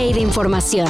De información.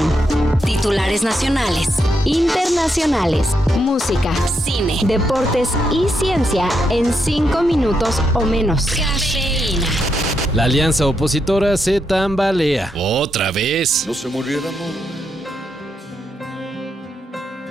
Titulares nacionales, internacionales, música, cine, deportes y ciencia en 5 minutos o menos. Cafeína. La alianza opositora se tambalea. Otra vez. No se murió el amor.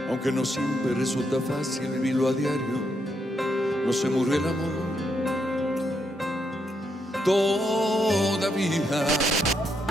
Aunque no siempre resulta fácil vivirlo a diario. No se murió el amor. Todavía.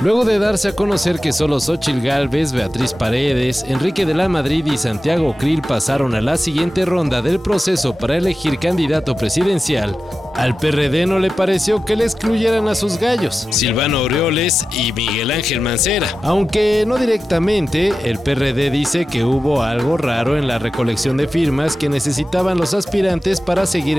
Luego de darse a conocer que solo Xochil Gálvez, Beatriz Paredes, Enrique de la Madrid y Santiago Krill pasaron a la siguiente ronda del proceso para elegir candidato presidencial, al PRD no le pareció que le excluyeran a sus gallos, Silvano Aureoles y Miguel Ángel Mancera. Aunque no directamente, el PRD dice que hubo algo raro en la recolección de firmas que necesitaban los aspirantes para seguir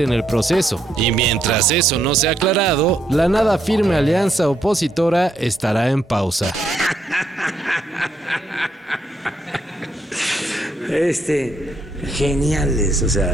en el proceso. Y mientras eso no se ha aclarado, la nada firme alianza opositora estará en pausa. Este, geniales, o sea.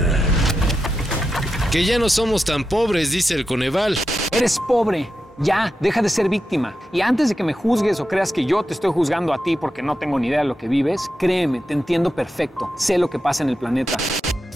Que ya no somos tan pobres, dice el Coneval. Eres pobre. Ya, deja de ser víctima. Y antes de que me juzgues o creas que yo te estoy juzgando a ti porque no tengo ni idea de lo que vives, créeme, te entiendo perfecto. Sé lo que pasa en el planeta.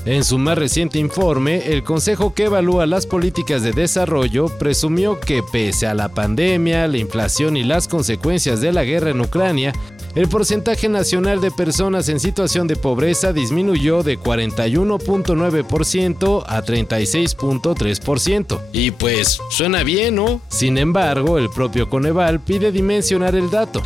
En su más reciente informe, el Consejo que evalúa las políticas de desarrollo presumió que pese a la pandemia, la inflación y las consecuencias de la guerra en Ucrania, el porcentaje nacional de personas en situación de pobreza disminuyó de 41.9% a 36.3%. Y pues suena bien, ¿no? Sin embargo, el propio Coneval pide dimensionar el dato,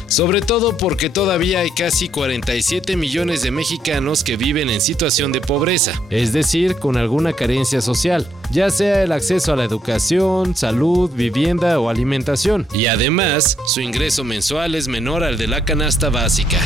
sobre todo porque todavía hay casi 47 millones de mexicanos que viven en situación de pobreza, es decir, con alguna carencia social, ya sea el acceso a la educación, salud, vivienda o alimentación. Y además, su ingreso mensual es menor al de la canasta básica.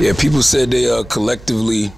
Yeah, people said they uh, collectively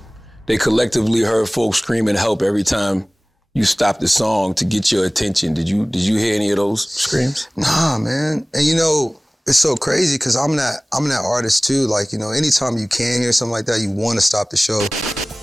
they collectively heard folks screaming help every time you stopped the song to get your attention. Did you did you hear any of those screams? Nah, man. And you know, it's so crazy because I'm that I'm that artist too. Like, you know, anytime you can hear something like that, you want to stop the show.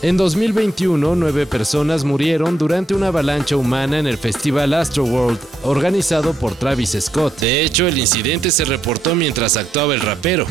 En 2021, nueve personas murieron durante una avalancha humana en el festival Astroworld, organizado por Travis Scott. De hecho, el incidente se reportó mientras actuaba el rapero.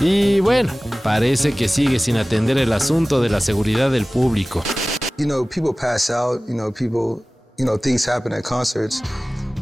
Y bueno, parece que sigue sin atender el asunto de la seguridad del público. You know, people pass out, you know, people, you know, things happen at concerts.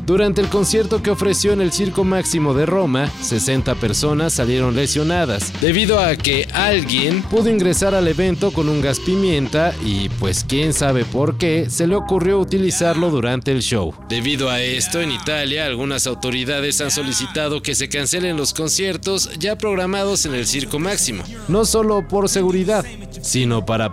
Durante el concierto que ofreció en el Circo Máximo de Roma, 60 personas salieron lesionadas debido a que alguien pudo ingresar al evento con un gas pimienta y pues quién sabe por qué se le ocurrió utilizarlo durante el show. Debido a esto, en Italia algunas autoridades han solicitado que se cancelen los conciertos ya programados en el Circo Máximo, no solo por seguridad, sino para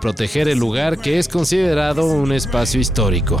proteger el lugar que es considerado un espacio histórico.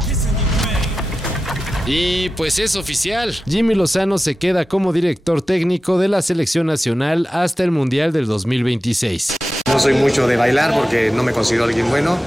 Y pues es oficial. Jimmy Lozano se queda como director técnico de la selección nacional hasta el Mundial del 2026. No soy mucho de bailar porque no me considero alguien bueno.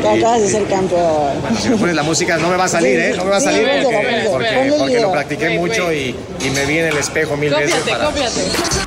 acabas de ser campeón. Bueno, si me pones la música no me va a salir, ¿eh? No me va a salir porque, porque, porque lo practiqué mucho y, y me vi en el espejo mil veces para... Cópiate.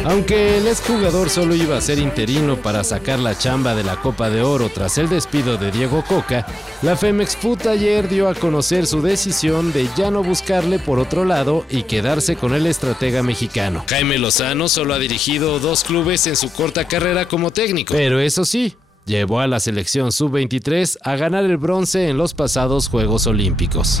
Aunque el exjugador solo iba a ser interino para sacar la chamba de la Copa de Oro tras el despido de Diego Coca, la Femex Foot ayer dio a conocer su decisión de ya no buscarle por otro lado y quedarse con el estratega mexicano. Jaime Lozano solo ha dirigido dos clubes en su corta carrera como técnico, pero eso sí, llevó a la selección sub-23 a ganar el bronce en los pasados Juegos Olímpicos.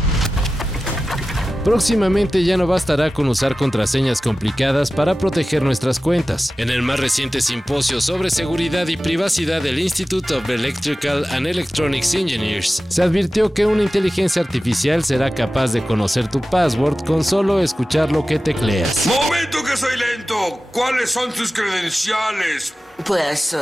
Próximamente ya no bastará con usar contraseñas complicadas para proteger nuestras cuentas. En el más reciente simposio sobre seguridad y privacidad del Institute of Electrical and Electronics Engineers, se advirtió que una inteligencia artificial será capaz de conocer tu password con solo escuchar lo que tecleas. Momento que soy lento. ¿Cuáles son tus credenciales? Pues, eh,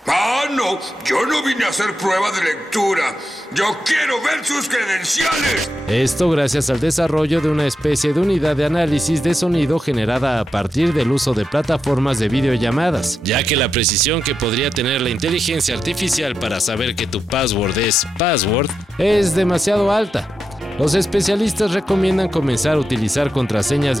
Ah, no. Yo no vine a hacer prueba de lectura. Yo quiero ver sus credenciales. Esto gracias al desarrollo de una especie de unidad de análisis de sonido generada a partir del uso de plataformas de videollamadas, ya que la precisión que podría tener la inteligencia artificial para saber que tu password es password es demasiado alta. Los especialistas recomiendan comenzar a utilizar contraseñas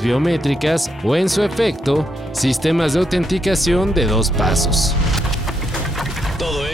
biométricas o en su efecto, sistemas de autenticación de dos pasos.